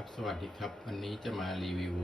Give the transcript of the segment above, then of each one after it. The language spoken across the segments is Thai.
ครับ สวัสดีครับ วันนี้จะมารีวิว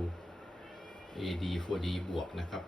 AD 4D บวกนะครับ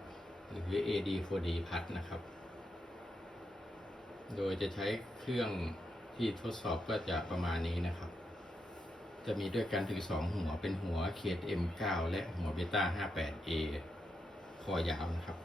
หรือ AD 4D พัดนะครับ โดยจะใช้เครื่องที่ทดสอบก็จะประมาณนี้นะครับ จะมีด้วยกันถึงสองหัวเป็นหัว KM9 และหัว Beta 58A คอยาวนะครับ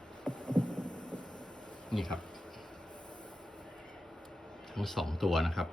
นี่ครับ ทั้งสองตัวนะครับ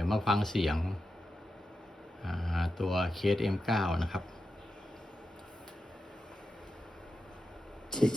ดี๋ยวมาฟังเสียงอ่าตัวเคส M9 นะครับเช็ค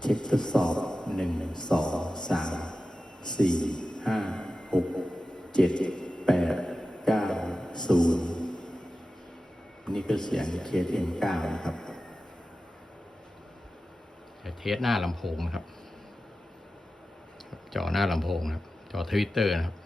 เช็คทดสอบหนึ่งสองสามสี่ห้าหกเจ็ดแปดเก้าศูนย์นี่คือเสียงเคสเอ็มเก้านะครับจะเทสหน้าลำโพงนะครับ จอหน้าลำโพงนะครับ จอทวิตเตอร์นะครับ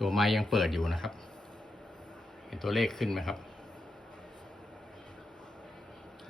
ตัวไม้ยังเปิดอยู่นะครับ เห็นตัวเลขขึ้นไหมครับ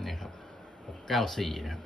นี่ครับ694นะครับ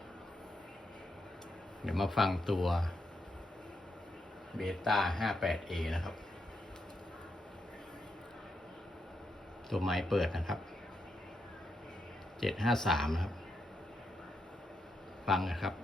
เดี๋ยวมาฟังตัวเบต้า 58A นะครับ ตัวไม้เปิดนะครับ753นะครับ ฟังนะครับ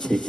เช็ค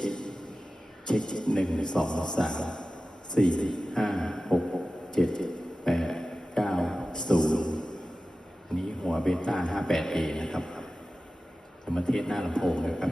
เช็คหนึ่งสองสาม สี่ห้าหกเจ็ดแปดเก้าศูนย์นี้หัวเบต้าห้าแปดเอนะครับ จะมาเทสหน้าลำโพงเลยครับ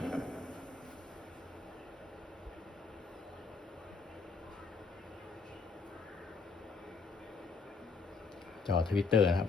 จอทวิตเตอร์นะครับ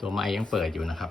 ตัวไม้ยังเปิดอยู่นะครับ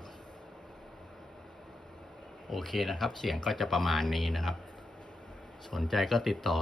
โอเคนะครับ เสียงก็จะประมาณนี้นะครับ สนใจก็ติดต่อ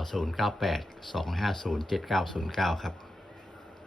098 250 7909 ครับ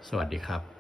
สวัสดีครับ